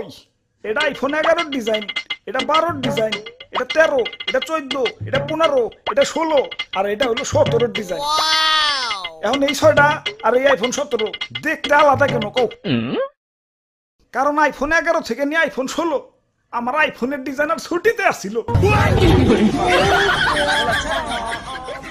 ওই এটা আইফোন এগারোর ডিজাইন এটা বারোর ডিজাইন এটা তেরো এটা চোদ্দ এটা পনেরো এটা ষোলো আর এটা হলো সতেরোর ডিজাইন এখন এই ছয়টা আর এই আইফোন সতেরো দেখতে আলাদা কেন কও? কারণ আইফোন এগারো থেকে নিয়ে আইফোন ষোলো আমার আইফোনের ডিজাইনার ছুটিতে আসছিল।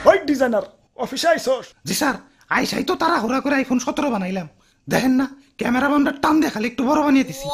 ওই ডিজাইনার অফিসে আইসস। জি স্যার আইসাই তো তারা হুরা করে আইফোন সতেরো বানাইলাম। দেখেন না ক্যামেরা বামটা টান দেখালে একটু বড় বানিয়ে দিছি।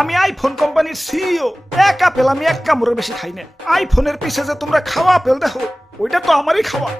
আমি আইফোন কোম্পানির সিইও এক আপেল আমি এক কামড়ের বেশি খাই না। আইফোনের পিছে যে তোমরা খাওয়া আপেল, দেখো, ওইটা তো আমারই খাওয়া।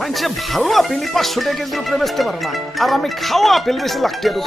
মানুষে ভালো আপেলই পাঁচশো টাকা কেজির উপরে বেচতে পারে না। আর আমি খাওয়া আপেল বেশি লাগতে আর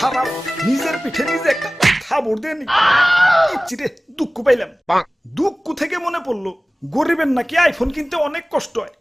খারাপ, নিজের পিঠে নিজে একটা থাবড় দিয়ে নি। ইচ্ছি রে দুঃখ পাইলাম। দুঃখ থেকে মনে পড়ল, গরিবের নাকি আইফোন কিনতে অনেক কষ্ট হয়।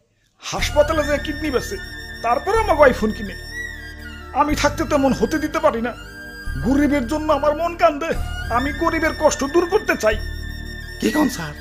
হাসপাতালে যে কিডনি বেছে তারপরে আমাকে আইফোন কিনে। আমি থাকতে তেমন হতে দিতে পারি না। গরিবের জন্য আমার মন কান্দে। আমি গরিবের কষ্ট দূর করতে চাই। কি কোন স্যার?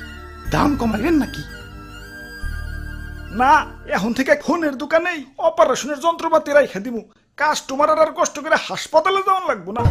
দাম কমাইবেন নাকি? না এখন থেকে খুনের দোকানেই অপারেশনের যন্ত্রপাতি রাইখে দিব কাস্টমার আর কষ্ট করে হাসপাতালে যাওয়ার লাগবো না।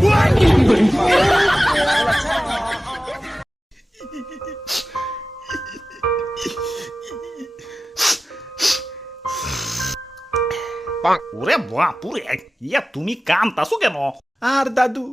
ওরে বাপুরে ইয়া তুমি কান্তাছো কেন? আর দাদু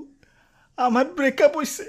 আমার ব্রেকআপ হইছে।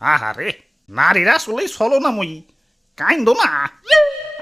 আহারে নারীরা আসলেই চলো না মই। কাইন্দ না।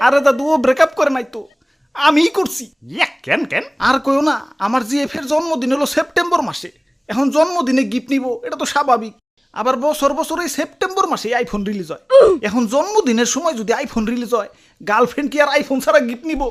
আরে দাদু ও ব্রেকআপ করে নাই তো। আমিই করছি। ইয়া কেন কেন? আর কইও না আমার জিএফ এর জন্মদিন হলো সেপ্টেম্বর মাসে। এখন জন্মদিনে গিফট নিব এটা তো স্বাভাবিক। আবার বছর বছর এই সেপ্টেম্বর মাসে আইফোন রিলিজ হয়। এখন জন্মদিনের সময় যদি আইফোন রিলিজ হয় গার্লফ্রেন্ড কি আর আইফোন ছাড়া গিফট নিব?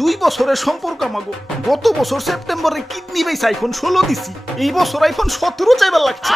দুই বছরের সম্পর্ক আমাগো। গত বছর সেপ্টেম্বরে কিডনি বেস আইফোন ষোলো দিছি এই বছর আইফোন সতেরো চাইবার লাগছে।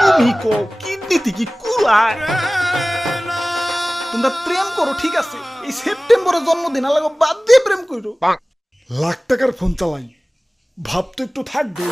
তুমি কো কিডনিতে কি কুলায় তোমরা প্রেম করো ঠিক আছে? এই সেপ্টেম্বরের জন্মদিন আলাগো বাদ দিয়ে প্রেম করো লাখ টাকার ফোন চালাই। ভাব তো একটু থাকবে।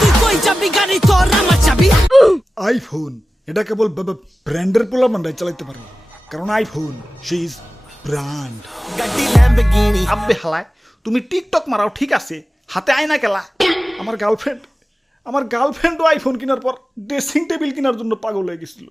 তুই কই যাবি গাড়ি তোর আমার চাবি? আইফোন। এটা কেবল ব্র্যান্ডের পোলা মান্ডাই চালাইতে পারে। কারণ আইফোন সে ইজ ব্র্যান্ড গাড়ি ল্যাম্বরগিনি আব্বে হালায় তুমি টিকটক মারাও ঠিক আছে হাতে আয়না কেলা। আমার গার্লফ্রেন্ড আমার গার্লফ্রেন্ডও আইফোন কেনার পর ড্রেসিং টেবিল কেনার জন্য পাগল হয়ে গেছিল।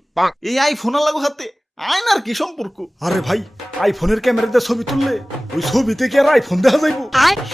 এই আইফোন লাগো হাতে আয়নার কি সম্পর্ক? আরে ভাই আইফোনের ক্যামেরাতে ছবি তুললে ওই ছবিতে কি আর আইফোন দেখা যাইবো?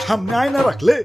সামনে আয়না রাখলে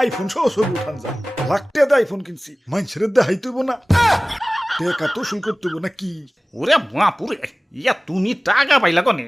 আইফোন সহ ছবি উঠান যায় লাখ টাকা আইফোন কিনছি। মানুষের দেখাই তুইব না। টেকা তো শুল করতে না কি ওরে বাপুরে ইয়া তুমি টাকা পাইলা কনে?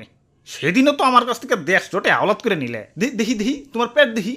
সেদিনও তো আমার কাছ থেকে দেশ জোটে আওলাত করে নিলে। দেখি দেখি তোমার পেট দেখি।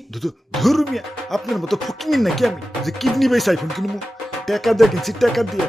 ধর্মিয়া আপনার মতো ফকিনি নাকি আমি যে কিডনি বেস আইফোন কিনবো? টাকা দিয়ে কিনছি টাকা দিয়ে।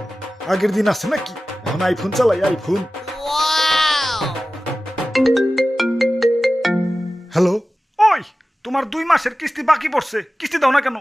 আগের দিন আছে নাকি? এখন আইফোন চালাই আইফোন হ্যালো তোমার দুই মাসের কিস্তি বাকি পড়ছে। কিস্তি দাও না কেন?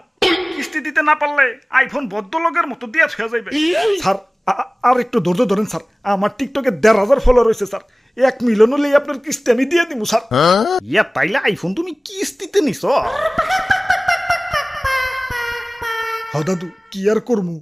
কিস্তি দিতে না পারলে আইফোন ভদ্রলোকের মতো দিয়ে হয়ে যাইবে। স্যার আর একটু ধৈর্য ধরেন স্যার। আমার টিকটকে দেড় হাজার ফলোয়ার রয়েছে স্যার। এক মিলিয়ন হলেই আপনার কিস্তি আমি দিয়ে দিব স্যার। ইয়া তাইলে আইফোন তুমি কিস্তিতে নিছ? হ দাদু কি আর করমু?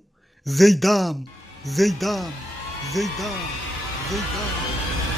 যেই দাম যেই দাম যেই দাম যেই দাম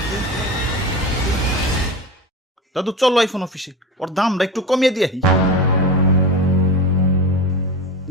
যেই দাম। দাদু চলো আইফোন অফিসে ওর দামটা একটু কমিয়ে দিয়ে আহি।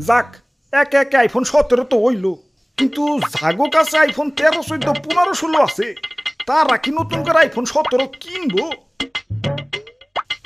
যাক এক এক আইফোন সতেরো তো হইল। কিন্তু জাগো কাছে আইফোন তেরো চোদ্দ পনেরো ষোলো আছে। তারা কি নতুন করে আইফোন সতেরো কিনবো?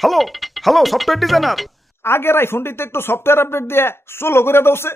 হ্যালো হ্যালো সফটওয়্যার ডিজাইনার আগের আইফোনটিতে একটু সফটওয়্যার আপডেট দিয়ে সোলো করে দাওছে।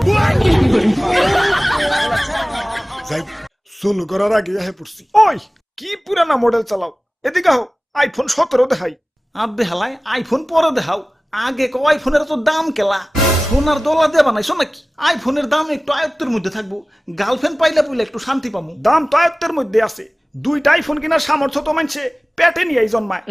সোলো করার আগে আহে পড়ছি। ওই কি পুরানা মডেল চালাও। এদিকে আইফোন সতেরো দেখাই। আব্বে হালাই আইফোন পরে দেখাও। আগে কো আইফোনের তো দাম কেলা? সোনার দলা দিয়ে বানাইছো নাকি? আইফোনের দাম একটু আয়ত্তের মধ্যে থাকব। গার্লফ্রেন্ড পাইলে পুইলে একটু শান্তি পামু। দাম তো আয়ত্তের মধ্যে আছে। দুইটা আইফোন কেনার সামর্থ্য তো মানছে পেটে নিয়ে জন্মায়।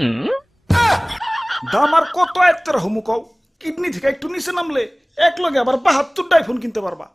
দাম আর কত আয়ত্তের হমু কও? কিডনি থেকে একটু নিচে নামলে এক লগে আবার বাহাত্তরটা আইফোন কিনতে পারবা।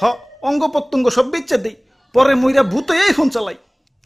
হ অঙ্গ প্রত্যঙ্গ সব বেচে দেই। পরে মইরা ভূত এই ফোন চালাই।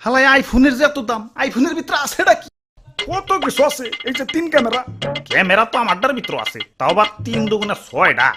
হালাই আইফোনের যে এত দাম আইফোনের ভিতরে আছেটা কি? কত কিছু আছে? এই যে তিন ক্যামেরা। ক্যামেরা তো আমারটার ভিতর আছে, তাও বা তিন দুগুণে ছয়টা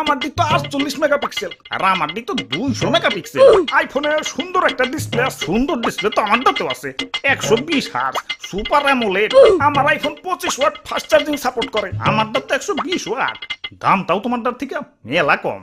আমার দিক তো আটচল্লিশ মেগাপিক্সেল, আর আমার দিক তো দুইশো মেগাপিক্সেল। আইফোনে সুন্দর একটা ডিসপ্লে সুন্দর ডিসপ্লে তো আমারটাতেও আছে। একশো বিশ হার্জ সুপার অ্যামোলেড আমার আইফোন পঁচিশ ওয়াট ফাস্ট চার্জিং সাপোর্ট করে। আমারটা তো একশো বিশ ওয়াট দামটাও তোমারটার থেকে মেলা কম।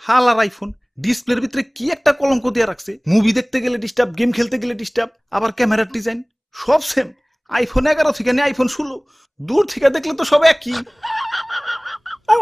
হালার আইফোন ডিসপ্লের ভিতরে কি একটা কলঙ্ক দিয়ে রাখছে? মুভি দেখতে গেলে ডিস্টার্ব গেম খেলতে গেলে ডিস্টার্ব আবার ক্যামেরার ডিজাইন সব সেম আইফোন এগারো থেকে নিয়ে আইফোন ষোলো। দূর থেকে দেখলে তো সব একই।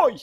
ওই,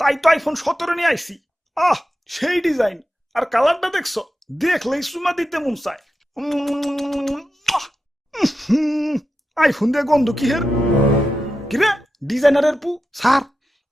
তাই তো আইফোন সতেরো নিয়ে আইসি আহ, সেই ডিজাইন আর কালারটা দেখছ? দেখলেই সুমা দিতে মন চায়। আইফোন দিয়ে গন্ধ কি হের ডিজাইনারের পু স্যার,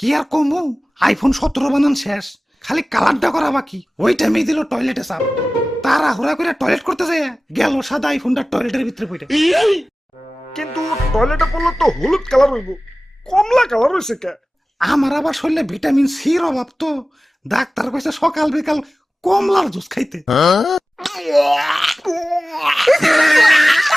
কি আর কমু? আইফোন সতেরো বানান শেষ। খালি কালারটা করা বাকি। ওই টাইমে দিল টয়লেটে চাপ তারা হুরা করে টয়লেট করতে যায়। গেল সাদা আইফোনটা টয়লেটের ভিতরে পড়ে। কিন্তু টয়লেটে পড়লে তো হলুদ কালার হইব। কমলা কালার হয়েছে কে? আমার আবার শরীরে ভিটামিন সি সির অভাব তো। ডাক্তার কইছে সকাল বিকাল কমলার জুস খাইতে।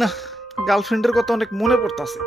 না গার্লফ্রেন্ডের কথা অনেক মনে পড়তাছে।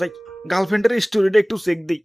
যাই। গার্লফ্রেন্ডের স্টোরিটা একটু চেক দিই।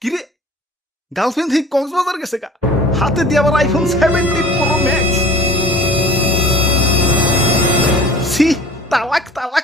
কিরে? গার্লফ্রেন্ড থেকে কক্সবাজার গেছে কা? হাতে দিয়ে আবার আইফোন সেভেন্টিন প্রো ম্যাক্স সি তালাক তালাক।